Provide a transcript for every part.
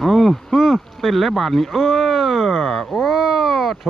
เอาเต้นแล้วบาทนี่เออ โอ้โถ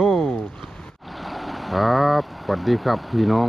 ครับสวัสดีครับพี่น้อง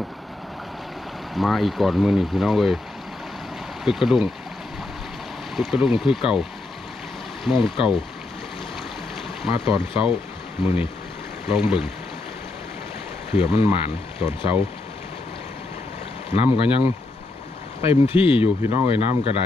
มาอีกก่อนมือนี่พี่น้องเอ้ยตึกกระดุงตึกกระดุงคือเก่ามองเก่า มาตอนเช้ามือนี่ลองบิ่งเผื่อมันหมานตอนเช้าน้ำก็ยังเต็มที่อยู่พี่น้องเอ้ยน้ำกระได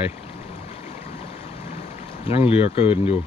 ยังเหลือเกินอยู่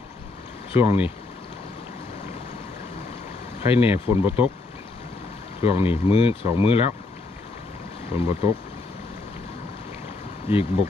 ช่วงนี้ใครแน่ฝนบตก ช่วงนี้มือสองมือแล้ว ฝนบตก อีกบก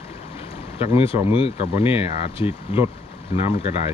จากมือสองมือกับบ่แน่อาจจะลดน้ำก็ได้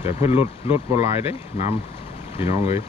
แต่เพิ่นลดลดบลายได้น้ำพี่น้องเอ้ย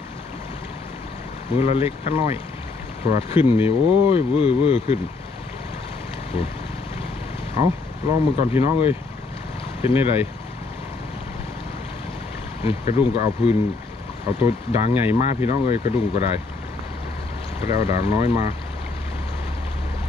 มือละเล็กละน้อยพอขึ้นนี่โอ้ยเวอร์เวอร์ขึ้นเอาลองมือก่อนพี่น้องเอ้ย เป็นในใดอืมกระดุงก็เอาพื้น เอาตัวด่างใหญ่มากพี่น้องเอ้ยกระดุงก็ได้ก็ได้เอาด่างน้อยมา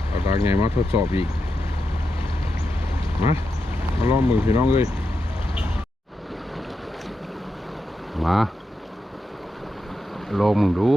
เอาด่างใหญ่มาทดสอบอีกมามาลองมือพี่น้องเอ้ยมาลองมึงดู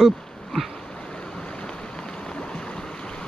อึบ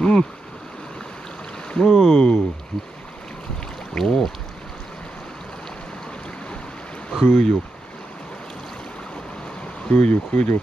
อืมโอ้ โอ้คืออยู่ คืออยู่คืออยู่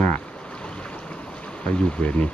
น่ะใครอยู่เวรนี่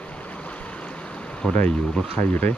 พอได้อยู่มันใครอยู่ได้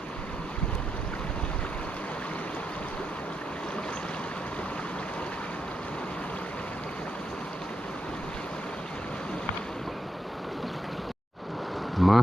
มา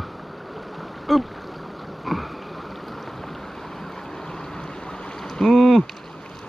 อึ๊บ อืม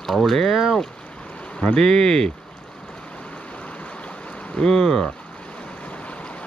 เอาแล้วมาดิเออ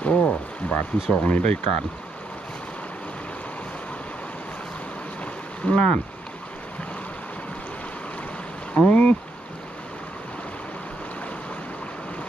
โอ้ บาทที่สองนี่ได้การนั่นอ๋อ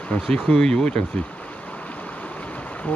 จังสีคืออยู่จังสีโอ้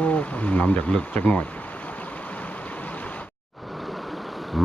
นำจากลึกจักหน่อย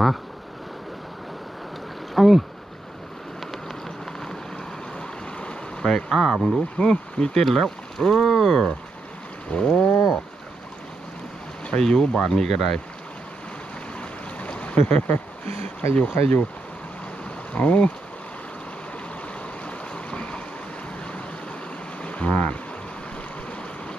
มาเอาแตกอ้ามึงดูหึมีเต้นแล้ว เออ โอ้ใครอยู่บ้านนี้ก็ได้ใครอยู่ใครอยู่ เอาอ่าน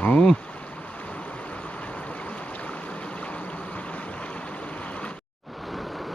เอา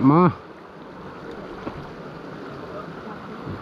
มา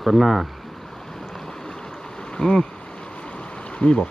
ก็น่าอืมนี่บอก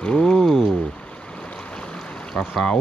โอ้ปลาขาว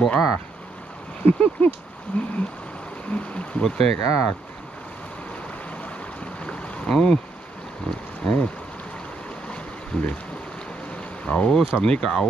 บ่อ้าบ่แตกอ้าเอาเอาเด็กเอาสำนี้ก็เอา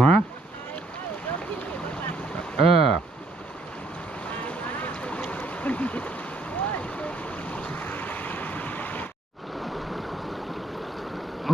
ฮะ เออ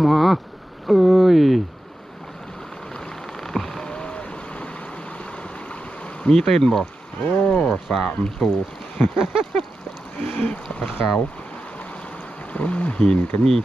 มา เอ้ย มีเต้นบ่โอ้ สามตัวปลาขาวโอ้หินก็มี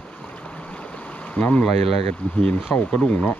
น้ำไหลอะไรกันหินเข้ากระดุงเนาะ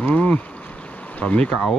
อืมตอนนี้ก็เอา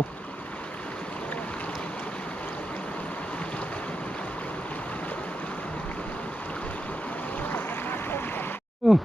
อืม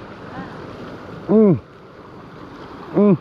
อืมอืม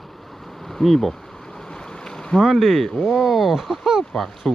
นี่บอกฮันดีโอ้ปากสู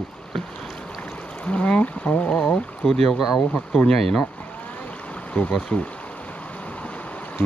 เอาเอาเอาเอาตัวเดียวก็เอาหักตัวใหญ่เนาะตัวปลาสู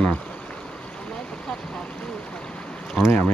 น่ะเอาไหมเอาไหม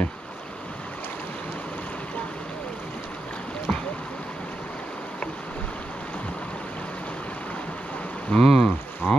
อืมเอา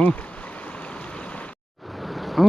เอา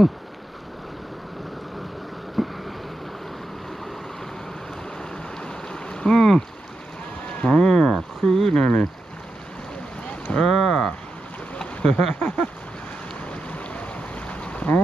อืมอ่าคือเนี่ยนี่เออเอา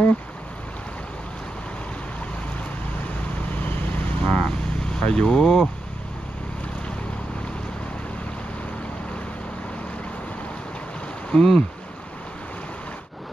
อ่าใครอยู่อืม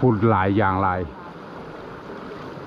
พูดหลายอย่างหลาย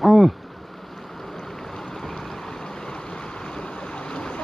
อ้า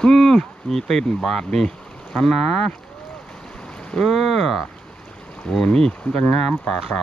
อืมมีต้นบาทนี่อันนะเออโอ้นี่มันจะงามป่าเขา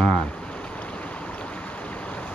อ่า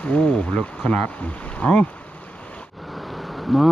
โอ้ลึกขนาด เอามา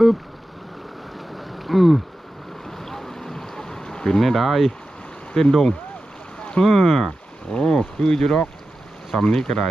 อึบ อืมเป็นแน่ได้เต้นดงเออโอ้คืออยู่ดอกสำนี้ก็ได้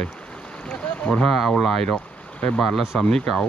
บ่ถ้าเอาลายดอกแต่บาทละสำนี้เก่า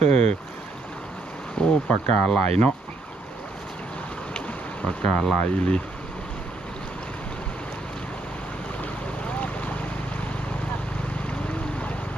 เออโอ้ปากกาลายเนาะปากกาลายอีลี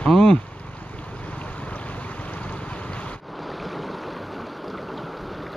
อืม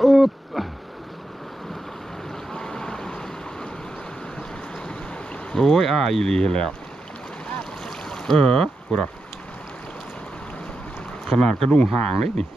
อึบโอ้ยอ้าอีหลีแล้ว เออกูรักขนาดกระดุงห่างเลยนี่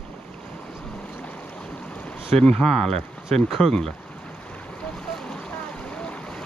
เส้นห้าเลยเส้นครึ่งเลย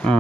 อ่า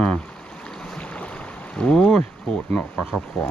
โอ้ยโหดเนาะปลาขับของ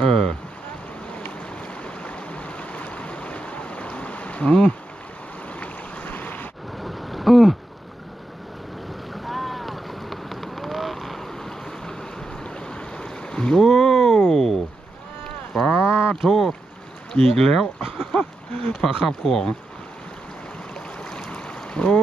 เอออืมอืมโอ้ปลาโท อีกแล้วปลาขับของ โอ้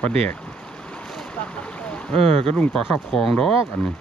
ปลาเด็กเออกระดุงปลาขับของดอกอันนี้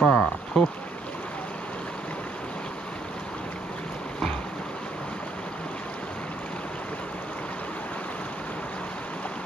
ป้าโท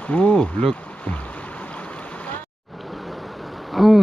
โอ้ลึกอืม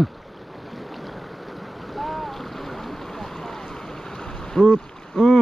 อืออือ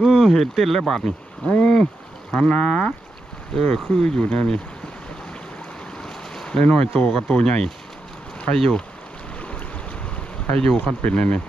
อือเห็นเต้นแล้วบาดนี่อือหันหนาเออ คืออยู่แนวนี้ได้น้อยโตกับโตใหญ่ ใครอยู่ ใครอยู่ขั้นเป็นแนวนี่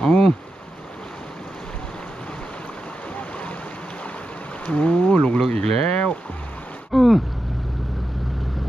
เอาโอ้ลงลึกอีกแล้วอือ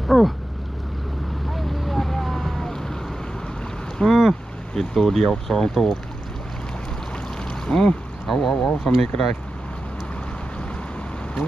เอออืมกินตัวเดียวสองตัว อืมเอาเอาเอาคำนี้ก็ได้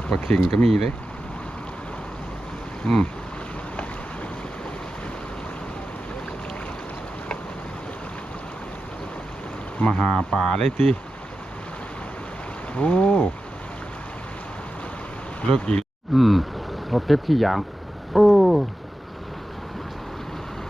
ปลาเข่งก็มีเลยอืมมาหาป่าได้ทีโอ้เลิกอีก อืมเราเก็บขี้ยาง โอ้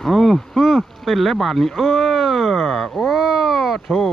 เอาเฮ้อเต้นแล้วบาทนี่เออ โอ้โธ่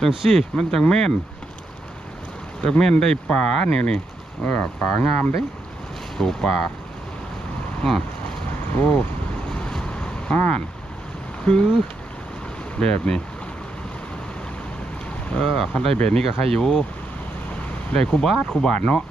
จังสิมันจังแม่นจังแม่นได้ปลาเนี่ยนี่เออปลางามเด้ตัวปลาอะโอ้ห่านคือแบบนี้ เออคันได้แบบนี้ก็ใครอยู่ ได้คูบาทคูบาทเนาะ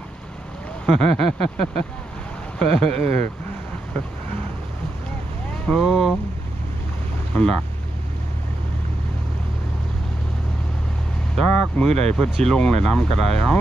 เออโอ้นั่นล่ะ จากมือใดเพิ่นสิลงเลยน้ำก็ไดเอา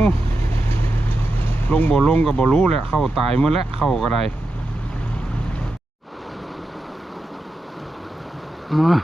ลงบ่ลงก็บ่รู้แหละเข้าตายมือแล้วเข้าก็ไดมา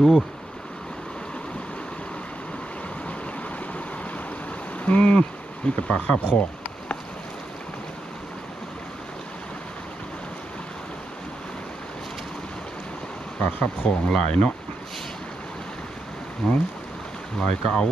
ดูอืมนี่แต่ปลาคาบคอปลาขับของหลายเนาะ เอาลายก็เอา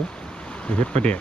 ไปเฮ็ดประเด็ด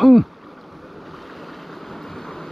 อือ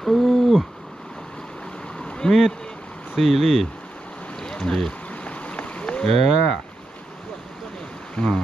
อู้มีดซีรีดีเอออืม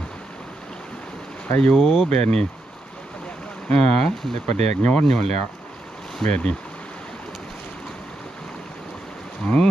ใครอยู่แบบนี้ อ่าได้ประแดกย้อนอยู่แล้วแบบนี้อือ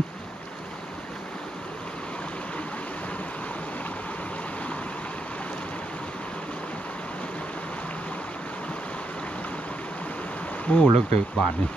โอ้เลิกตึกบาทนี่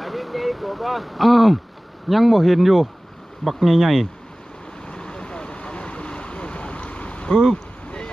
อ้าบ่อ้าวยังบ่เห็นอยู่ บักใหญ่ๆอึ๊บ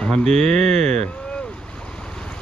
อันดี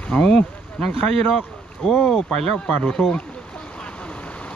เอายังใครดอก โอ้ ไปแล้วป่าดูทง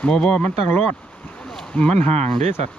บอบอมันตั้งรอด มันห่างเด้สัตว์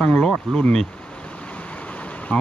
ตั้งรอดรุ่นนี่เอา